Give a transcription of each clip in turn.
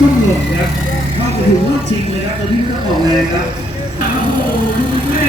ส้มหลงครับเข้าไปถึงรอบชิงเลยครับตอนนี้ไม่ต้องออกแรงครับโอ้โหดูแม่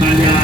ปัญญา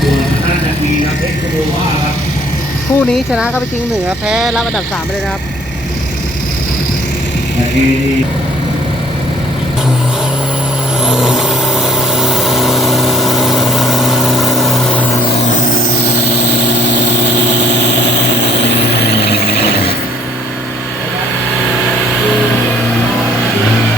ส่วนทางด้านจากรีครับเพชรโคโดว่าครับคู่นี้ชนะเข้าไปจริงหนึ่งครับแพ้รับอันดับสามไปเลยนะครับ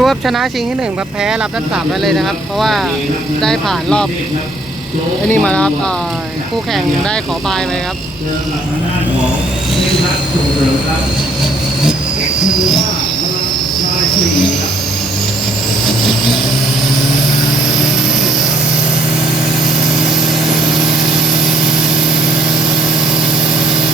รวบชนะชิงที่หนึ่งครับแพ้รับอันสามไปเลยนะครับ เพราะว่าได้ผ่านรอบไอ้นี่มาครับคู่แข่งได้ขอบายไปครับอกับทางด้านของเทพรัตน์ส่งเสริมครับเพชรโคโดว่าพลังชายสี่ครับ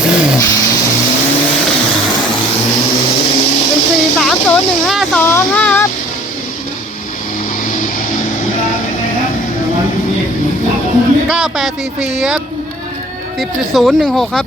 หนึ่งสี่ สามศูนย์หนึ่งห้าสองครับเก้าแปดสี่สี่ครับสิบศูนย์หนึ่งหกครับ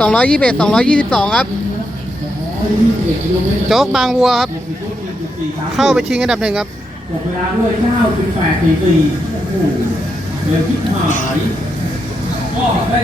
สองร้อยยี่สิบเอ็ดสองร้อยยี่สิบสองครับ โจ๊กบางวัวครับ เข้าไปชิงอันดับหนึ่งครับจบเวลาด้วย9.844โอ้โหเดี๋ยวคิดหายก็ได้